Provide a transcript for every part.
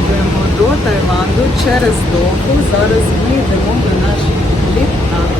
слідуємо до Таїланду через Доху. Зараз ми йдемо на наш літак.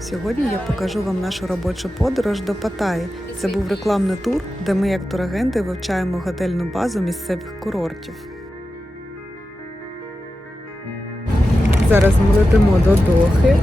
Сьогодні я покажу вам нашу робочу подорож до Паттайі. Це був рекламний тур, де ми, як турагенти, вивчаємо готельну базу місцевих курортів. Зараз ми летимо до Дохи.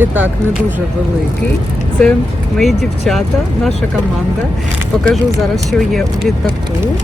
Літак не дуже великий. Це мої дівчата, наша команда. Покажу зараз, що є у літаку.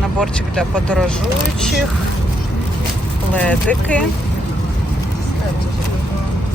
Наборчик для подорожуючих, ледики,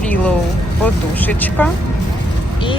пілоу, подушечка і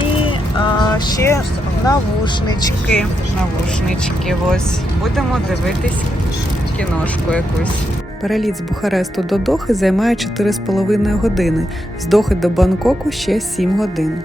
а, ще навушнички. Навушнички ось. Будемо дивитись кіношку якусь. Переліт з Бухаресту до Дохи займає 4,5 години. З Дохи до Бангкоку ще 7 годин.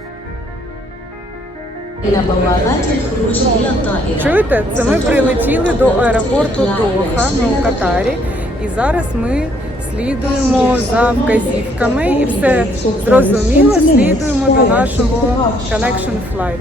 Чуєте, це ми прилетіли до аеропорту Доха ну, у Катарі. І зараз ми слідуємо за вказівками і все зрозуміло, слідуємо до нашого connection flight.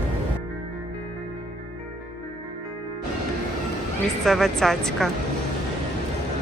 Місцева цяцька.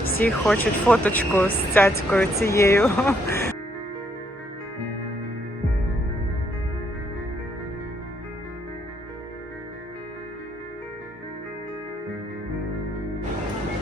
Всі хочуть фоточку з цяцькою цією.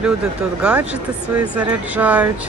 Люди тут гаджети свої заряджають.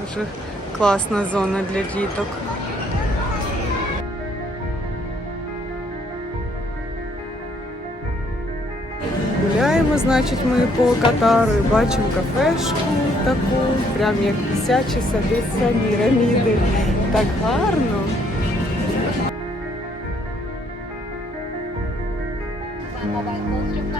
Дуже класна зона для діток. Гуляємо, значить, ми по Катару і бачимо кафешку таку, прям як висячі собі піраміди. Так гарно.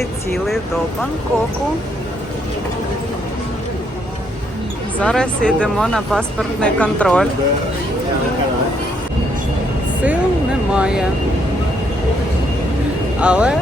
Прилетіли до Бангкоку. Зараз йдемо на паспортний контроль. Сил немає. Але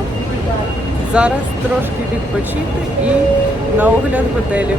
зараз трошки відпочити і на огляд готелів.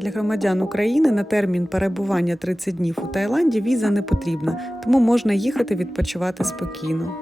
Для громадян України на термін перебування 30 днів у Таїланді віза не потрібна, тому можна їхати відпочивати спокійно.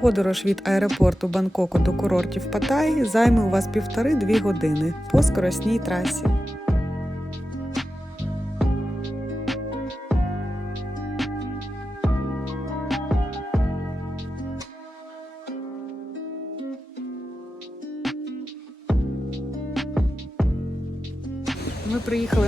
Подорож від аеропорту Бангкоку до курортів Паттайі займе у вас півтори-дві години по скоростній трасі.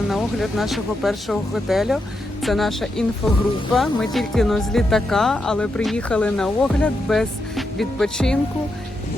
На огляд нашого першого готелю. Це наша інфогрупа. Ми тільки но з літака, але приїхали на огляд без відпочинку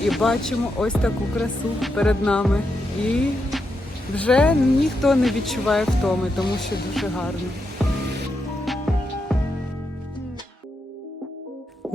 і бачимо ось таку красу перед нами. І вже ніхто не відчуває втоми, тому що дуже гарно.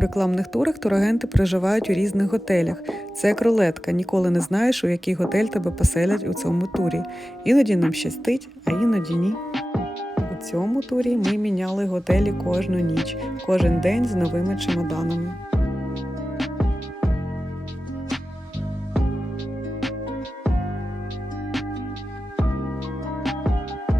У рекламних турах турагенти проживають у різних готелях. Це як рулетка, ніколи не знаєш, у який готель тебе поселять у цьому турі. Іноді нам щастить, а іноді ні. У цьому турі ми міняли готелі кожну ніч, кожен день з новими чемоданами.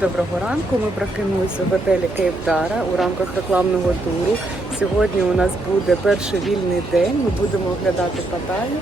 Доброго ранку. Ми прокинулися в готелі Кейптара у рамках рекламного туру. Сьогодні у нас буде перший вільний день. Ми будемо оглядати Паттайю.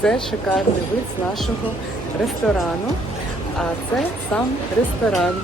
Це шикарний вид з нашого ресторану. А це сам ресторан.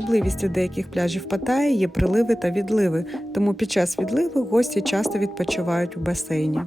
Особливістю деяких пляжів Паттайі є приливи та відливи, тому під час відливу гості часто відпочивають у басейні.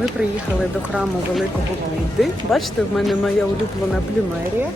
Ми приїхали до храму Великого Будди. Бачите, в мене моя улюблена плюмерія.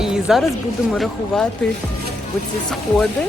І зараз будемо рахувати оці сходи.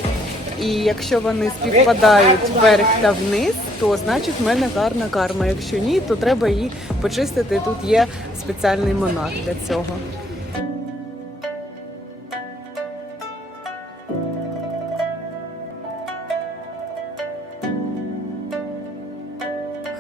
І якщо вони співпадають вверх та вниз, то значить в мене гарна карма. Якщо ні, то треба її почистити. Тут є спеціальний монах для цього.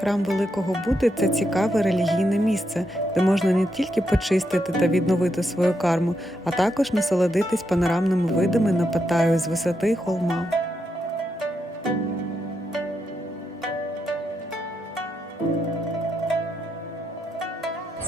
Храм Великого Будди це цікаве релігійне місце, де можна не тільки почистити та відновити свою карму, а також насолодитись панорамними видами на Паттаю з висоти холма.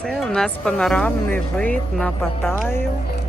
Це у нас панорамний вид на Паттаю.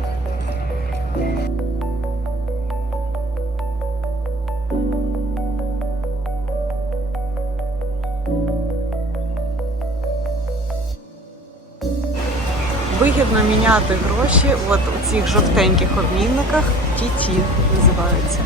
Міняти гроші от у цих жовтеньких обмінниках. Ті-ті називаються.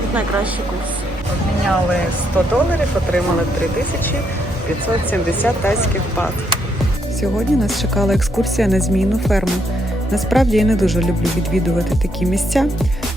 Тут найкращий курс. Обміняли 100 доларів, отримали 3570 тайських бат. Сьогодні нас чекала екскурсія на змійну ферму. Насправді я не дуже люблю відвідувати такі місця,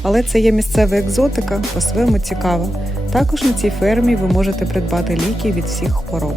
але це є місцева екзотика, по-своєму цікаво. Також на цій фермі ви можете придбати ліки від всіх хвороб.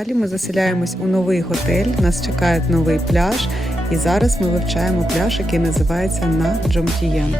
Далі ми заселяємось у новий готель. Нас чекає новий пляж, і зараз ми вивчаємо пляж, який називається на Джомтієн.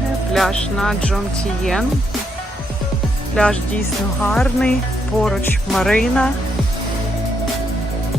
Це пляж на Джомтієн. Пляж дійсно гарний, поруч Марина,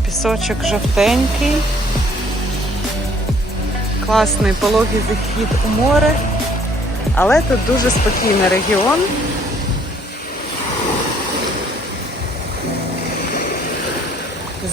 пісочок жовтенький, класний пологий захід у море, але тут дуже спокійний регіон.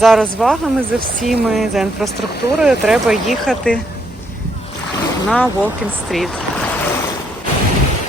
За розвагами за всіми, за інфраструктурою треба їхати на Walking Street.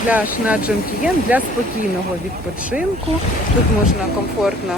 Пляж на Джонкієн для спокійного відпочинку. Тут можна комфортно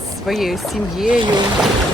з своєю сім'єю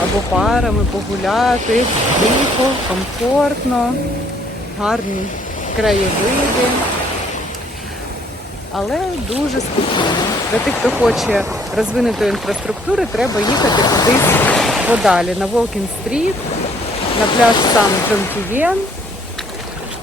або парами погуляти, тихо, комфортно, гарні краєвиди але дуже спокійно. Для тих, хто хоче розвинутої інфраструктури, треба їхати кудись подалі на Волкін Стріт, на пляж сам Джонківєн.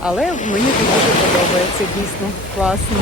Але мені тут дуже подобається, дійсно класно.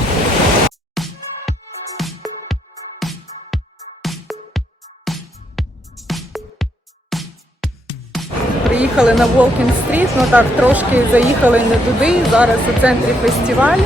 Приїхали на Волкін Стріт, ну так трошки заїхали не туди. Зараз у центрі фестиваль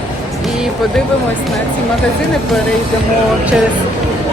і подивимось на ці магазини. Перейдемо через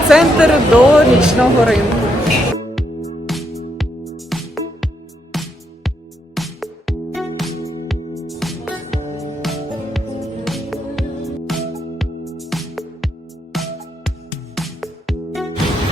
центр до нічного ринку.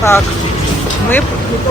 Так, ми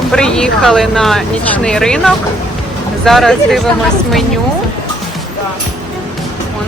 приїхали на нічний ринок. Зараз дивимось меню.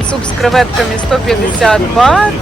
Суп з креветками 150 бат,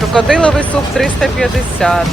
крокодиловий суп 350.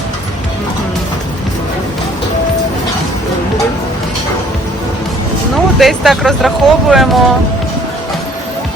Ну, десь так розраховуємо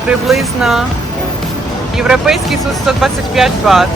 приблизно європейський суп 125 бат.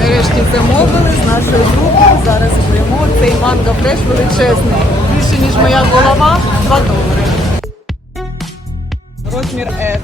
Нарешті замовили з нашою групою. Зараз беремо цей манго фреш величезний. Більше, ніж моя голова, 2 долари. Розмір S.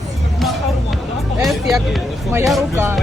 S як моя рука.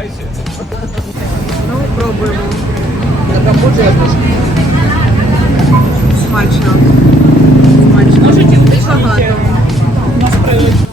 Ну, пробуємо. Смачно. Смачно. Багато.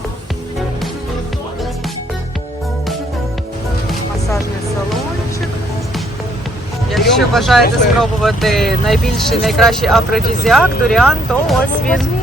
Якщо бажаєте спробувати найбільший, найкращий афродізіак, дуріан, то ось він.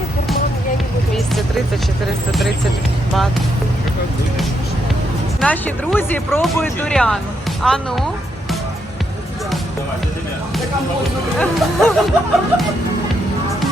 230-430 бат. Наші друзі пробують дуріан. А ну.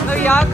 ну як?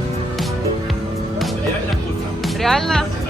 Реально? Прийшли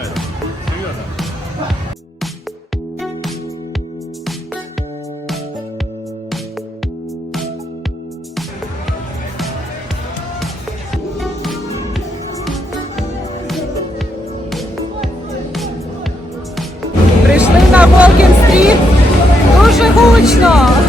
Зручно!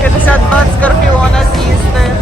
52 скорпіона з'їсти.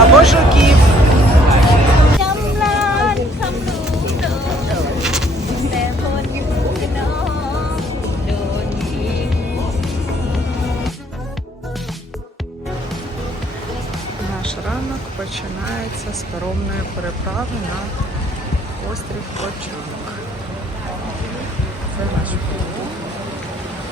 Або жуків. Наш ранок починається з паромної переправи на острів Кочанок. Це наш пункт.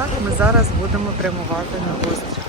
Так, ми зараз будемо прямувати на острів.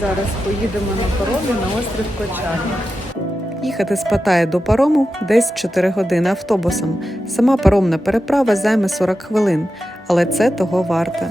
Зараз поїдемо на паромі на острів Кочанок. Їхати з Паттайі до парому десь 4 години автобусом. Сама паромна переправа займе 40 хвилин, але це того варте.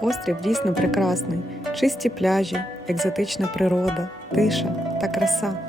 Острів дійсно прекрасний, чисті пляжі, екзотична природа, тиша та краса.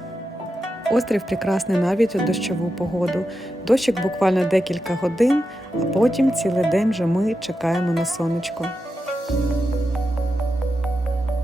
Острів прекрасний навіть у дощову погоду. Дощик буквально декілька годин, а потім цілий день вже ми чекаємо на сонечко.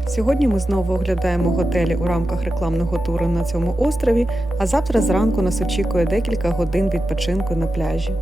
Сьогодні ми знову оглядаємо готелі у рамках рекламного туру на цьому острові, а завтра зранку нас очікує декілька годин відпочинку на пляжі.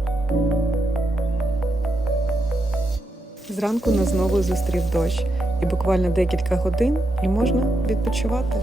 Зранку нас знову зустрів дощ, і буквально декілька годин і можна відпочивати.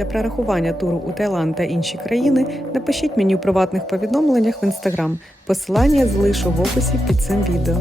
Для перерахування туру у Таїланд та інші країни напишіть мені у приватних повідомленнях в інстаграм. Посилання залишу в описі під цим відео.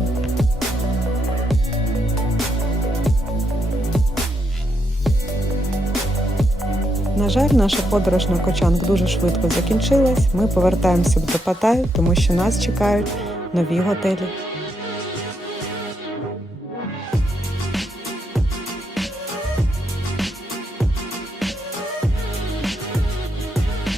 На жаль, наша подорож на Кочанг дуже швидко закінчилась. Ми повертаємося до Паттайі, тому що нас чекають нові готелі.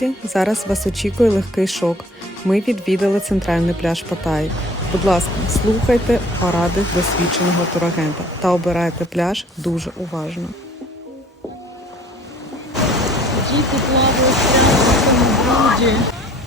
Друзі, зараз вас очікує легкий шок. Ми відвідали центральний пляж Паттайі. Будь ласка, слухайте поради досвідченого турагента та обирайте пляж дуже уважно.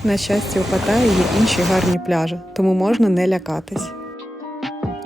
На щастя, у Паттайі є інші гарні пляжі, тому можна не лякатись.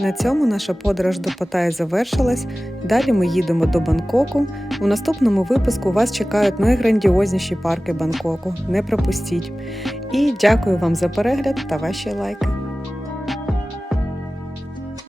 На цьому наша подорож до Паттайі завершилась. Далі ми їдемо до Бангкоку. У наступному випуску вас чекають найграндіозніші парки Бангкоку. Не пропустіть. І дякую вам за перегляд та ваші лайки.